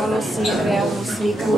donosi realnu sliku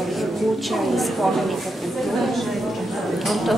ovih kuća i spomenika kulture. On to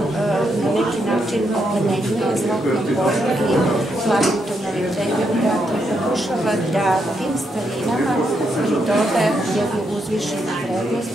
na neki način oplemenjuje zlatnom poznat i plavim tonalitetom, dakle pokušava da tim starinama pridoda jednu uzvišenu vrednost,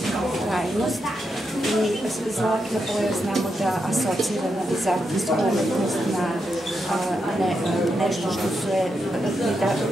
trajnost i zlatna boja znamo da asocira na vizantijsku umetnost, na nešto što su je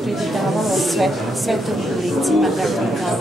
pridavalo sve, svetovim licima, dakle kao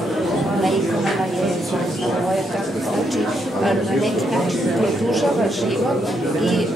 na ikonama je zlatna boja, tako znači na neki način produžava život i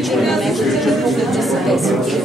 učini nešto što će se desiti.